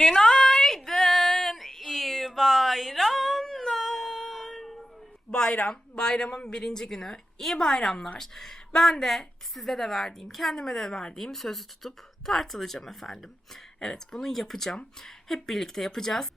Günaydın, iyi bayramlar. Bayram, bayramın birinci günü. İyi bayramlar. Ben de size de verdiğim, kendime de verdiğim sözü tutup tartılacağım efendim. Evet, bunu yapacağım. Hep birlikte yapacağız.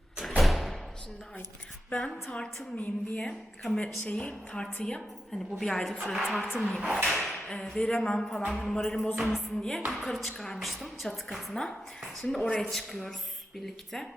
Şimdi ay ben tartılmayayım diye kamera şeyi tartıyı hani bu bir aylık sürede tartılmayayım e, veremem falan hani moralim bozulmasın diye yukarı çıkarmıştım çatı katına. Şimdi oraya çıkıyoruz birlikte.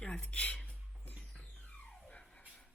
Geldik.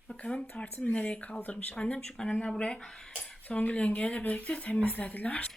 Bakalım tartını nereye kaldırmış annem. Çünkü annemler buraya Songül yengeyle birlikte temizlediler.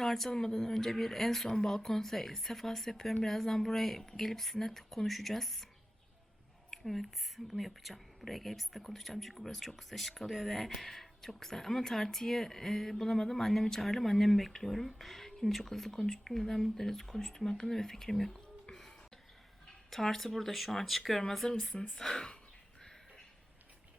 Tartılmadan önce bir en son balkon se- sefası yapıyorum. Birazdan buraya gelip sizinle konuşacağız. Evet bunu yapacağım. Buraya gelip sizinle konuşacağım. Çünkü burası çok güzel ışık alıyor ve çok güzel. Ama tartıyı e, bulamadım. Annemi çağırdım. Annemi bekliyorum. Yine çok hızlı konuştum. Neden bu kadar hızlı konuştuğum hakkında bir fikrim yok. Tartı burada şu an çıkıyorum. Hazır mısınız?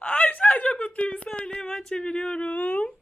Ay şu an çok mutluyum. Bir saniye hemen çeviriyorum.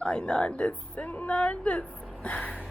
Ay neredesin? Neredesin?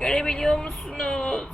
Görebiliyor musunuz?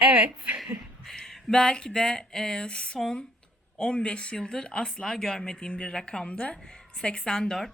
Evet. Belki de e, son 15 yıldır asla görmediğim bir rakamdı. 84.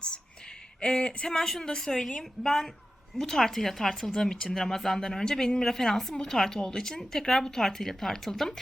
E, hemen şunu da söyleyeyim. Ben bu tartıyla tartıldığım için Ramazan'dan önce benim referansım bu tartı olduğu için tekrar bu tartıyla tartıldım.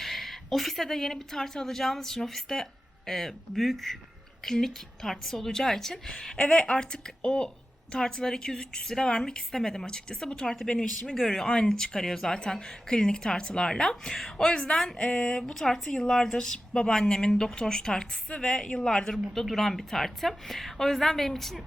Ofise de yeni bir tartı alacağımız için ofiste e, büyük klinik tartısı olacağı için eve artık o tartılara 200-300 lira vermek istemedim açıkçası. Bu tartı benim işimi görüyor. Aynı çıkarıyor zaten klinik tartılarla. O yüzden e, bu tartı yıllardır babaannemin doktor tartısı ve yıllardır burada duran bir tartı. O yüzden benim için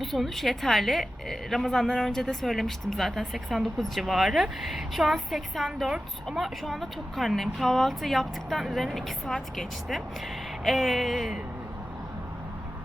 bu sonuç yeterli. E, Ramazan'dan önce de söylemiştim zaten 89 civarı. Şu an 84 ama şu anda tok karnıyım. Kahvaltı yaptıktan üzerinden 2 saat geçti. Eee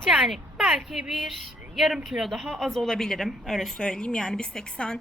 yani belki bir yarım kilo daha az olabilirim. Öyle söyleyeyim. Yani bir 83,5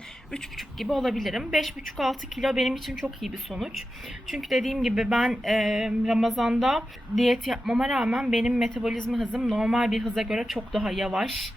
gibi olabilirim. 5,5-6 kilo benim için çok iyi bir sonuç. Çünkü dediğim gibi ben e, Ramazan'da diyet yapmama rağmen benim metabolizma hızım normal bir hıza göre çok daha yavaş.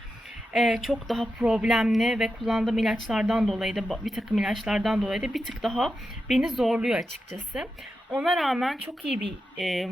E, çok daha problemli ve kullandığım ilaçlardan dolayı da bir takım ilaçlardan dolayı da bir tık daha beni zorluyor açıkçası. Ona rağmen çok iyi bir e,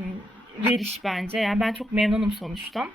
veriş bence. Yani ben çok memnunum sonuçtan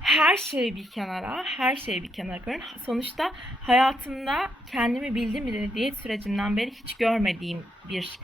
her şey bir kenara, her şey bir kenara koyun. Sonuçta hayatımda kendimi bildim bile diyet sürecinden beri hiç görmediğim bir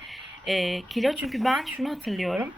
e, kilo. Çünkü ben şunu hatırlıyorum.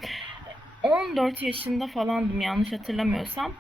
14 yaşında falandım yanlış hatırlamıyorsam.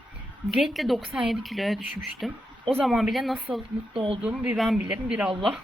Diyetle 97 kiloya düşmüştüm. O zaman bile nasıl mutlu olduğumu bir ben bilirim, bir Allah.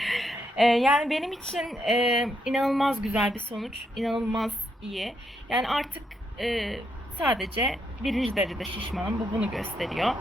e, yani benim için e, inanılmaz güzel bir sonuç, inanılmaz iyi. Yani artık e, Sadece birinci derecede şişmanım. Bu bunu gösteriyor.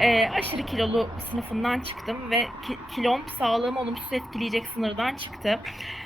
Ee, aşırı kilolu sınıfından çıktım ve ki, kilom sağlığımı olumsuz etkileyecek sınırdan çıktı.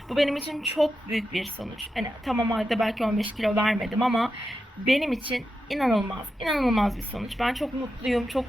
Bu benim için çok büyük bir sonuç. Hani tamam halde belki 15 kilo vermedim ama benim için inanılmaz, inanılmaz bir sonuç. Ben çok mutluyum, çok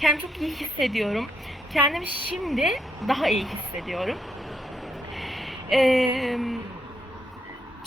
kendimi çok iyi hissediyorum. Kendimi şimdi daha iyi hissediyorum. Ee,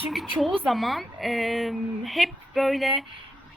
çünkü çoğu zaman e, hep böyle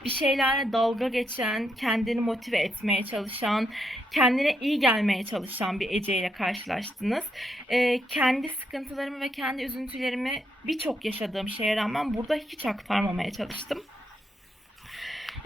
bir şeylerle dalga geçen, kendini motive etmeye çalışan, kendine iyi gelmeye çalışan bir Ece ile karşılaştınız. Ee, kendi sıkıntılarımı ve kendi üzüntülerimi birçok yaşadığım şeye rağmen burada hiç aktarmamaya çalıştım.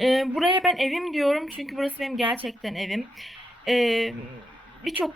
Ee, buraya ben evim diyorum çünkü burası benim gerçekten evim. Ee, birçok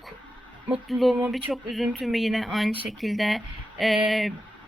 mutluluğumu, birçok üzüntümü yine aynı şekilde e,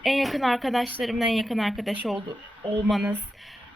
en yakın arkadaşlarımla en yakın arkadaş oldu, olmanız,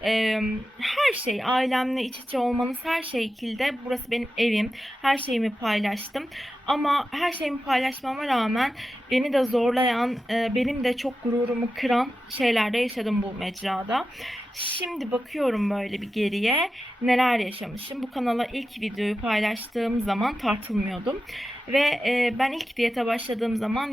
e, her şey ailemle iç içe olmanız her şekilde burası benim evim. Her şeyimi paylaştım. Ama her şeyimi paylaşmama rağmen beni de zorlayan, e, benim de çok gururumu kıran şeyler de yaşadım bu mecrada. Şimdi bakıyorum böyle bir geriye neler yaşamışım. Bu kanala ilk videoyu paylaştığım zaman tartılmıyordum. Ve e, ben ilk diyete başladığım zaman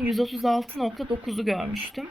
136.9'u görmüştüm.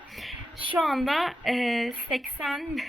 Şu anda e, 80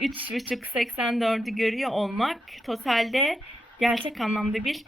3,5-84'ü görüyor olmak totalde gerçek anlamda bir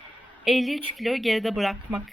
53 kilo geride bırakmak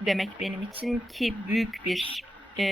demek benim için ki büyük bir e,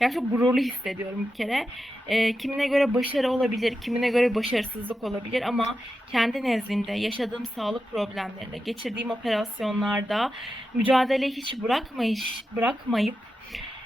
yani çok gururlu hissediyorum bir kere. E, kimine göre başarı olabilir, kimine göre başarısızlık olabilir ama kendi nezdimde yaşadığım sağlık problemlerinde, geçirdiğim operasyonlarda mücadeleyi hiç bırakmayış, bırakmayıp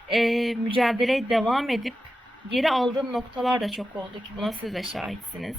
e, mücadeleye devam edip geri aldığım noktalar da çok oldu ki buna siz de şahitsiniz.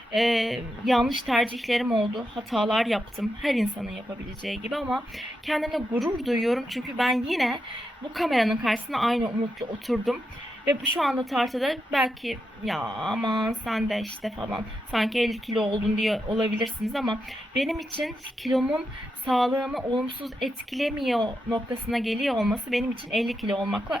Ee, yanlış tercihlerim oldu, hatalar yaptım. Her insanın yapabileceği gibi ama kendime gurur duyuyorum çünkü ben yine bu kameranın karşısına aynı umutla oturdum. Ve şu anda tartıda belki ya aman sen de işte falan sanki 50 kilo oldun diye olabilirsiniz ama benim için kilomun sağlığımı olumsuz etkilemiyor noktasına geliyor olması benim için 50 kilo olmakla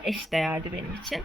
eş değerdi benim için.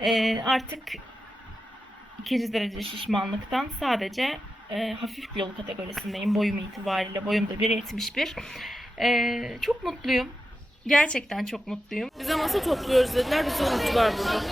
Ee, artık ikinci derece şişmanlıktan sadece e, hafif kilolu kategorisindeyim boyum itibariyle. Boyum da 1.71. Ee, çok mutluyum. Gerçekten çok mutluyum. Bize masa topluyoruz dediler. Bizi unuttular burada.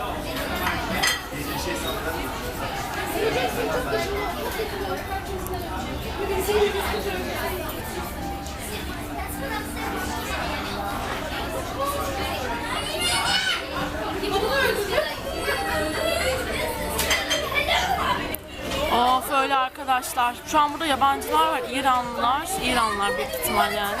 Of öyle arkadaşlar. Şu an burada yabancılar var. İranlılar. İranlılar büyük ihtimal yani.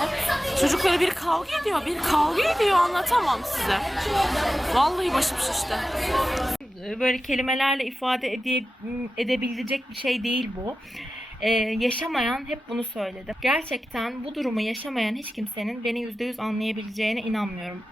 Çocukları bir kavga ediyor. Bir kavga ediyor anlatamam size. Vallahi başım şişti. Böyle kelimelerle ifade ede- edebilecek bir şey değil bu. Ee, yaşamayan hep bunu söyledi. Gerçekten bu durumu yaşamayan hiç kimsenin beni %100 anlayabileceğine inanmıyorum.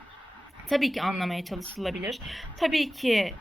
Tabii ki anlamaya çalışılabilir. Tabii ki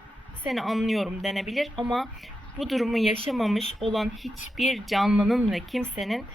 seni anlıyorum denebilir ama bu durumu yaşamamış olan hiçbir canlının ve kimsenin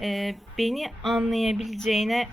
e, beni anlayabileceğine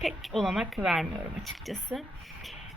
pek olanak vermiyorum açıkçası.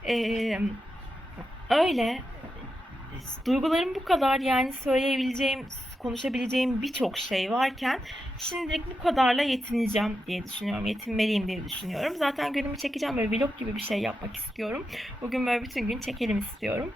E, öyle duygularım bu kadar yani söyleyebileceğim, konuşabileceğim birçok şey varken şimdilik bu kadarla yetineceğim diye düşünüyorum. Yetinmeliyim diye düşünüyorum. Zaten günümü çekeceğim böyle vlog gibi bir şey yapmak istiyorum. Bugün böyle bütün gün çekelim istiyorum.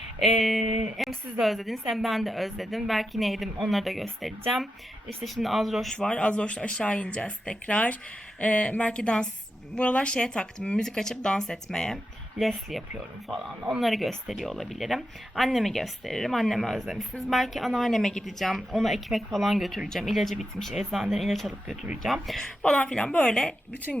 Ee, hem siz de özlediniz hem ben de özledim. Belki neydim onları da göstereceğim. İşte şimdi Azroş var. Azroş'la aşağı ineceğiz tekrar. Ee, belki dans buralar şeye taktım. Müzik açıp dans etmeye. Leslie yapıyorum falan. Onları gösteriyor olabilirim. Annemi gösteririm. Annemi özlemişsiniz. Belki anneanneme gideceğim. Ona ekmek falan götüreceğim. İlacı bitmiş. Eczaneden ilaç alıp götüreceğim. Falan filan. Böyle bütün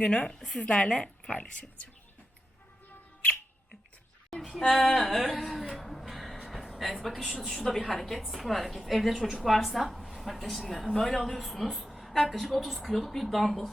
günü sizlerle paylaşacağım. evet. Evet bakın şu, şu da bir hareket. Bu hareket. Evde çocuk varsa bakın şimdi böyle alıyorsunuz. Yaklaşık 30 kiloluk bir dumbbell.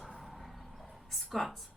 Squat.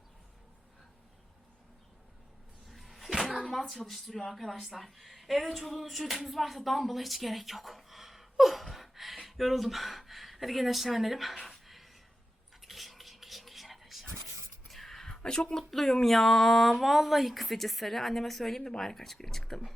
İnanılmaz çalıştırıyor arkadaşlar. Evde çoluğunuz çocuğunuz varsa dumbbell'a hiç gerek yok. Uh, yoruldum. Hadi gelin aşağı inelim. Hadi gelin gelin gelin gelin hadi aşağı inelim. Ay çok mutluyum ya. Vallahi kızıcı sarı. Anneme söyleyeyim de bari kaç kilo çıktığımı.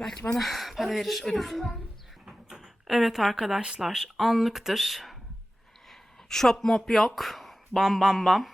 Belki bana para verir ödül. Evet arkadaşlar anlıktır. Shop mop yok. Bam bam bam.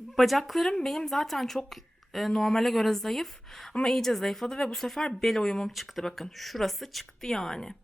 Bacaklarım benim zaten çok e, normale göre zayıf ama iyice zayıfladı ve bu sefer bel uyumum çıktı bakın. Şurası çıktı yani.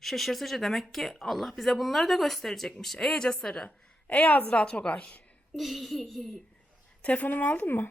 Şaşırtıcı demek ki Allah bize bunları da gösterecekmiş. Ey Ece Sarı. Ey Azra Togay. Telefonumu aldın mı?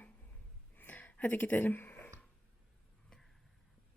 Hadi gidelim.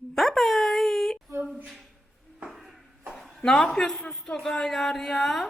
Bye bye. Ne yapıyorsunuz Togaylar ya?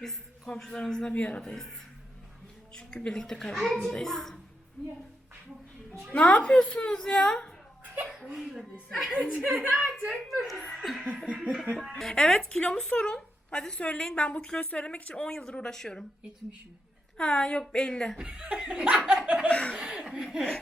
Biz komşularımızla bir aradayız. Çünkü birlikte kaybolmadayız. Ne yapıyorsunuz ya? evet kilomu sorun. Hadi söyleyin. Ben bu kiloyu söylemek için 10 yıldır uğraşıyorum. 70 mi? Ha yok 50.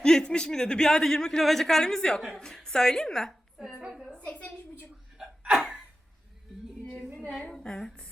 70 mi dedi? Bir ayda 20 kilo verecek halimiz yok. Söyleyeyim mi? 83 buçuk. Yemin et. Evet.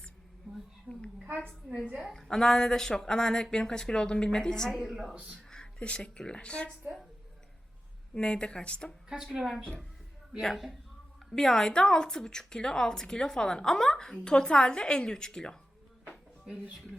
Kaçtın Ece? Anneanne de şok. Anneanne benim kaç kilo olduğumu bilmediği için. Hayırlı olsun. Teşekkürler. Kaçtı? Neyde kaçtım? Kaç kilo vermişim? Bir Ya. ayda. Bir ayda 6,5 kilo, 6 kilo falan. Ama totalde 53 kilo. 53 kilo.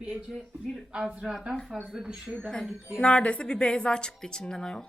Bir Ece, bir Azra'dan fazla bir şey daha gitti. yani. Neredeyse bir Beyza çıktı içinden ayol.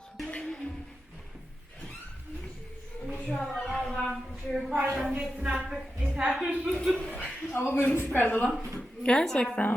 Ama bölüm çıkardı lan. Gerçekten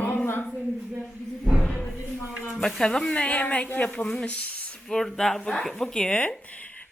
Bakalım ne yemek yapılmış burada bugün. bugün.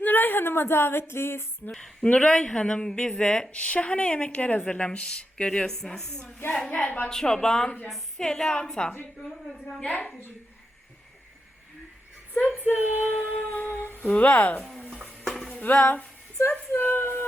Nuray Hanım'a davetliyiz. Nur- Nuray Hanım bize şahane yemekler hazırlamış. Görüyorsunuz. Gel gel bak. Çoban selata. Gel. Tata. Wow. Wow. Tata.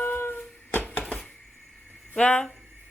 Wow.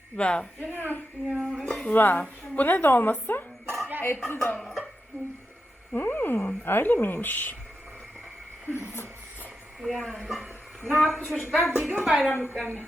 Wow. Wow. Bu ne dolması? Etli de olma. Hmm, öyle miymiş? Yani. Ne yaptı çocuklar? Geliyor bayramlıklarına.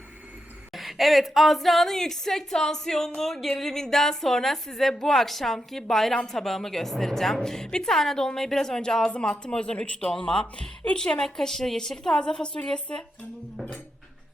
Evet, Azra'nın yüksek tansiyonlu geriliminden sonra size bu akşamki bayram tabağımı göstereceğim. Bir tane dolmayı biraz önce ağzıma attım, o yüzden 3 dolma. 3 yemek kaşığı yeşil taze fasulyesi.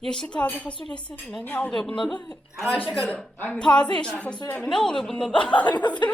Yeşil taze fasulyesi ne? Ne oluyor bunun adı? Ayşe kadın. Taze yeşil fasulye mi? Ne oluyor bunun adı?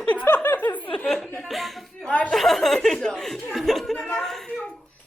Bir tanesi.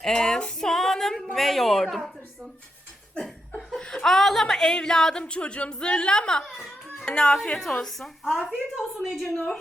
Ee, soğanım ve yoğurdum. Ağlama evladım çocuğum, zırlama. Anne afiyet olsun. Afiyet olsun Ece Nur.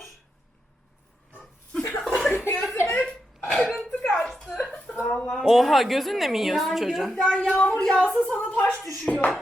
Gözüme kırıntı kaçtı. Allah. Oha gözünle mi yiyorsun yani çocuğum? gökten yağmur yağsa sana taş düşüyor.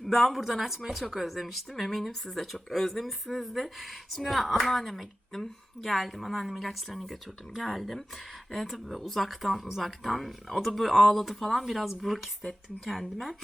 Ben buradan açmayı çok özlemiştim. Eminim siz de çok özlemişsinizdir. Şimdi ben anneanneme gittim. Geldim. Anneanneme ilaçlarını götürdüm. Geldim. Ee, tabii uzaktan uzaktan. O da böyle ağladı falan. Biraz buruk hissettim kendime.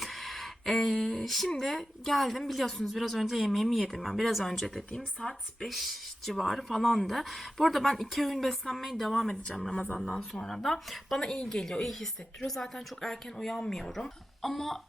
Ee, şimdi geldim. Biliyorsunuz biraz önce yemeğimi yedim. Ben biraz önce dediğim saat 5 civarı falandı. Bu arada ben iki öğün beslenmeye devam edeceğim Ramazan'dan sonra da. Bana iyi geliyor, iyi hissettiriyor. Zaten çok erken uyanmıyorum. Ama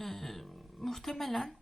ee, muhtemelen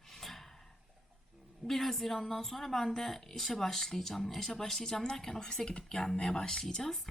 1 Haziran'dan sonra ben de işe başlayacağım. İşe başlayacağım derken ofise gidip gelmeye başlayacağız.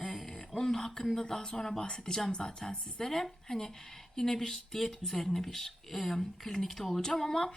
Ee, onun hakkında daha sonra bahsedeceğim zaten sizlere. Hani yine bir diyet üzerine bir e, klinikte olacağım ama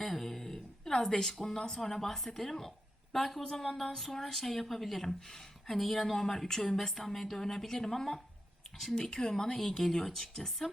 e, biraz değişik ondan sonra bahsederim. Belki o zamandan sonra şey yapabilirim. Hani yine normal 3 öğün beslenmeye dönebilirim ama Şimdi iki öğün bana iyi geliyor açıkçası.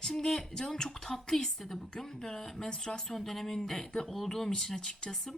Şimdi canım çok tatlı istedi bugün. Böyle menstruasyon döneminde de olduğum için açıkçası.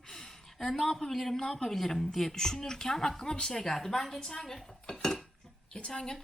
E, ne yapabilirim, ne yapabilirim diye düşünürken aklıma bir şey geldi. Ben geçen gün geçen gün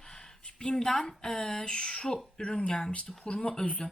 BİM'den e, şu ürün gelmişti. Hurma özü.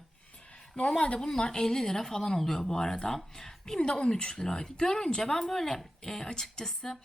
Normalde bunlar 50 lira falan oluyor bu arada. BİM'de 13 liraydı. Görünce ben böyle e, açıkçası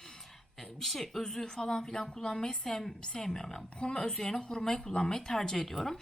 e, bir şey özü falan filan kullanmayı sev, sevmiyorum. Yani hurma özü yerine hurmayı kullanmayı tercih ediyorum.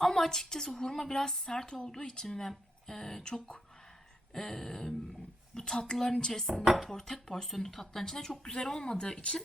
Ama açıkçası hurma biraz sert olduğu için ve e, çok e, bu tatlıların içerisinde por, tek porsiyonlu tatlıların içinde çok güzel olmadığı için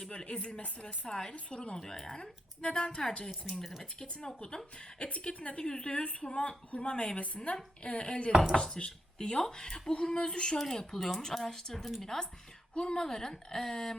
e, böyle ezilmesi vesaire sorun oluyor yani. Neden tercih etmeyeyim dedim. Etiketini okudum. Etiketinde de %100 hurma, hurma meyvesinden e, elde edilmiştir diyor. Bu hurma özü şöyle yapılıyormuş. Araştırdım biraz. Hurmaların e,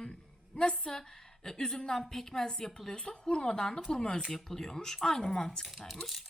nasıl e, üzümden pekmez yapılıyorsa hurmadan da hurma özü yapılıyormuş. Aynı mantıktaymış.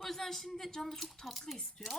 O yüzden şimdi canım da çok tatlı istiyor.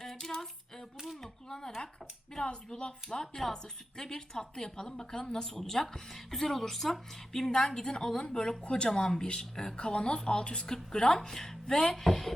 Ee, biraz e, bununla kullanarak biraz yulafla biraz da sütle bir tatlı yapalım. Bakalım nasıl olacak. Güzel olursa BİM'den gidin alın böyle kocaman bir e, kavanoz 640 gram ve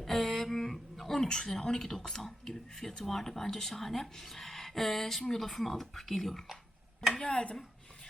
e, 13 lira 12.90 gibi bir fiyatı vardı. Bence şahane. E, şimdi yulafımı alıp geliyorum. Geldim.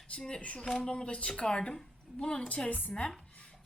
Şimdi şu rondomu da çıkardım. Bunun içerisine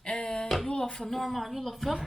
e, yulafı normal yulafı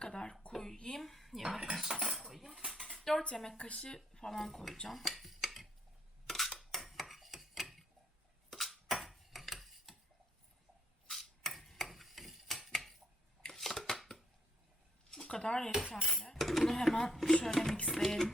kadar koyayım? Yemek kaşığı koyayım. 4 yemek kaşığı falan koyacağım. Bu kadar yeterli. Bunu hemen şöyle mixleyelim.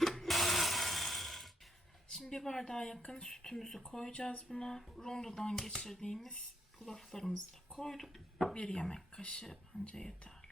Şimdi bir bardağa yakın sütümüzü koyacağız buna. Rondodan geçirdiğimiz yulaflarımızı da koyduk. Bir yemek kaşığı bence yeterli.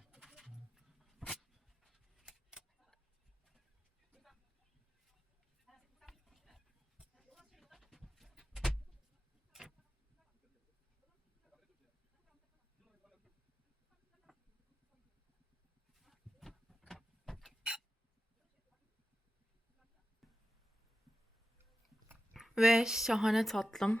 Ve şahane tatlım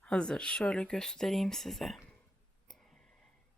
hazır. Şöyle göstereyim size.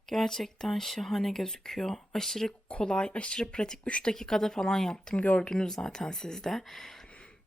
Gerçekten şahane gözüküyor. Aşırı kolay, aşırı pratik. 3 dakikada falan yaptım. Gördünüz zaten siz de.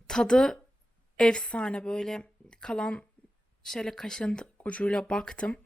Tadı efsane. Böyle kalan şöyle kaşın ucuyla baktım.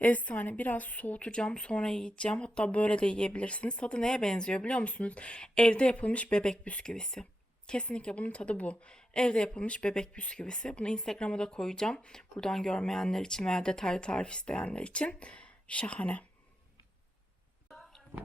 Efsane. Biraz soğutacağım. Sonra yiyeceğim. Hatta böyle de yiyebilirsiniz. Tadı neye benziyor biliyor musunuz? Evde yapılmış bebek bisküvisi. Kesinlikle bunun tadı bu. Evde yapılmış bebek bisküvisi. Bunu Instagram'a da koyacağım. Buradan görmeyenler için veya detaylı tarif isteyenler için. Şahane.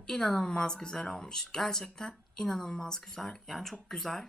İnanılmaz güzel olmuş. Gerçekten inanılmaz güzel. Yani çok güzel.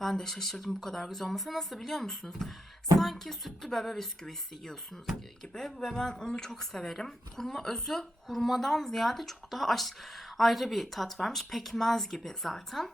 Ben de şaşırdım bu kadar güzel olmasına. Nasıl biliyor musunuz? Sanki sütlü bebe bisküvisi yiyorsunuz gibi ve ben onu çok severim. Hurma özü hurmadan ziyade çok daha aş- ayrı bir tat vermiş. Pekmez gibi zaten.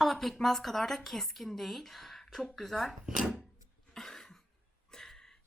Ama pekmez kadar da keskin değil. Çok güzel.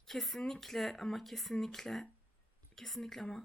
kesinlikle ama kesinlikle kesinlikle ama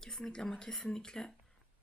kesinlikle ama kesinlikle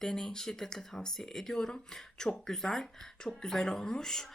deneyin. Şiddetle tavsiye ediyorum. Çok güzel. Çok güzel olmuş.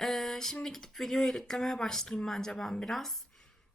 Ee, şimdi gidip videoyu editlemeye başlayayım bence ben biraz.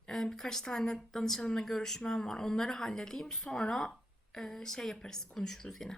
Ee, birkaç tane danışanımla görüşmem var. Onları halledeyim. Sonra e, şey yaparız. Konuşuruz yine.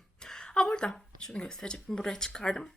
ha burada. Şunu gösterecektim. Buraya çıkardım.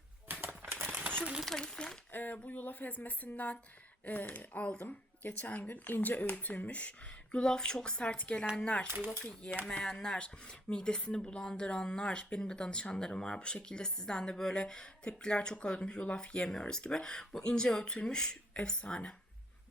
Şu Lipalif'in e, bu yulaf ezmesinden e, aldım. Geçen gün ince öğütülmüş. Yulaf çok sert gelenler, yulafı yiyemeyenler, midesini bulandıranlar, benim de danışanlarım var bu şekilde sizden de böyle tepkiler çok aldım yulaf yiyemiyoruz gibi. Bu ince öğütülmüş efsane.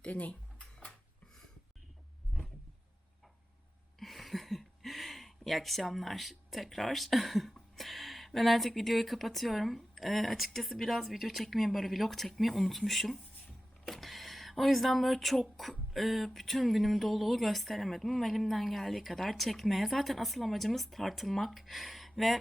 Deneyin. İyi akşamlar tekrar. ben artık videoyu kapatıyorum. Ee, açıkçası biraz video çekmeyi böyle vlog çekmeyi unutmuşum. O yüzden böyle çok e, bütün günümü dolu dolu gösteremedim ama elimden geldiği kadar çekmeye. Zaten asıl amacımız tartılmak ve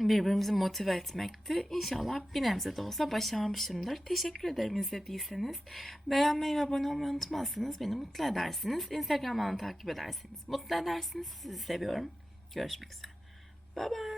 birbirimizi motive etmekti. İnşallah bir nebze de olsa başarmışımdır. Teşekkür ederim izlediyseniz. Beğenmeyi ve abone olmayı unutmazsanız beni mutlu edersiniz. Instagram'dan takip ederseniz mutlu edersiniz. Sizi seviyorum. Görüşmek üzere. Bye bye.